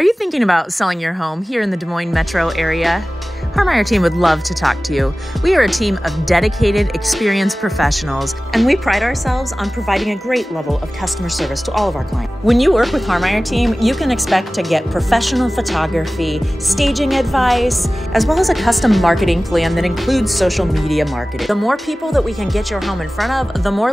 Are you thinking about selling your home here in the Des Moines metro area? Harmeyer team would love to talk to you. We are a team of dedicated, experienced professionals, and we pride ourselves on providing a great level of customer service to all of our clients. When you work with Harmeyer team, you can expect to get professional photography, staging advice, as well as a custom marketing plan that includes social media marketing. The more people that we can get your home in front of, the more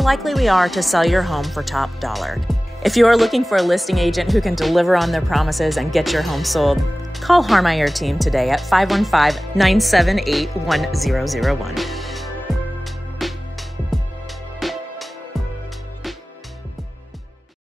likely we are to sell your home for top dollar. If you are looking for a listing agent who can deliver on their promises and get your home sold, call Harmeyer team today at 515 978 1001.